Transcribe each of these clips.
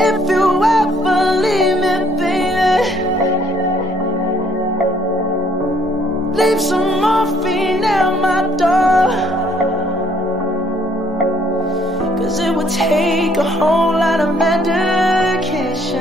If you ever leave me, baby, leave some morphine at my door. Cause it would take a whole lot of medication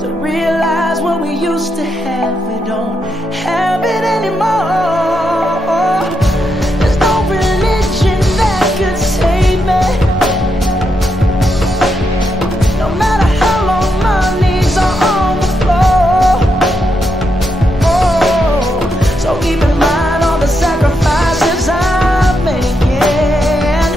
to realize what we used to have. We don't have.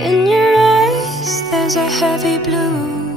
In your eyes, there's a heavy blue.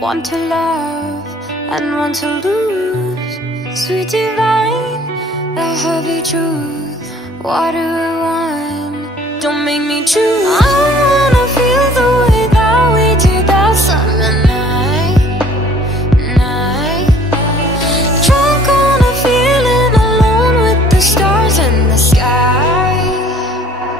One to love and one to lose. Sweet divine, the heavy truth. Water do I want? Don't make me choose.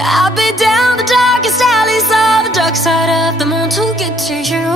I'll be down the darkest alleys of the dark side of the moon to get to you,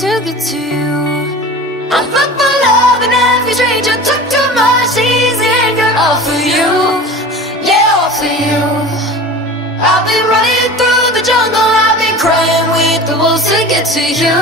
to get to you. I'm fucked for love and every stranger took too much easy anger all for you, yeah, all for you. I've been running through the jungle, I've been crying with the wolves to get to you,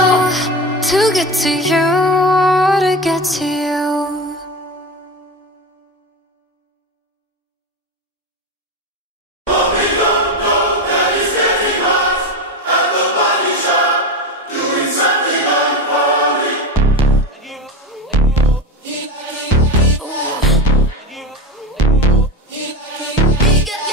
to get to you, to get to you.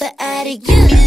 Wanna the attic, give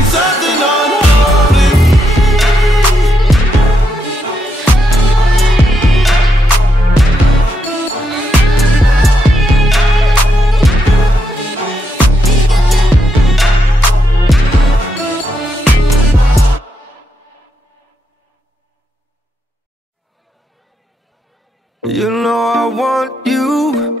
want you.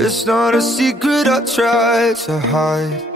It's not a secret I try to hide.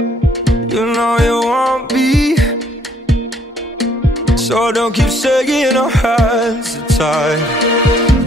You know you want me. So don't keep saying our hands tied.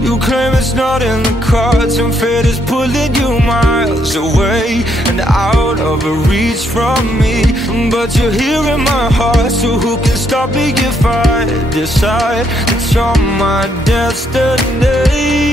You claim it's not in the cards, and fate is pulling you miles away and out of reach from me. But you're here in my heart, so who can stop me if I decide that you're my destiny?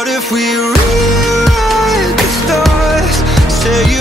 What if we rewrite the stars? Say you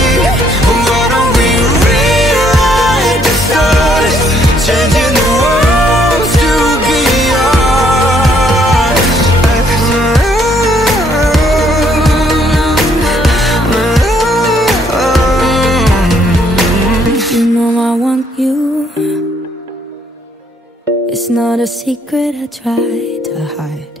a secret I tried to hide,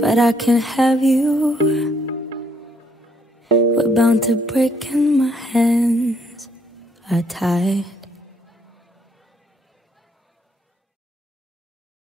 but I can't have you. We're bound to break, and my hands are tied.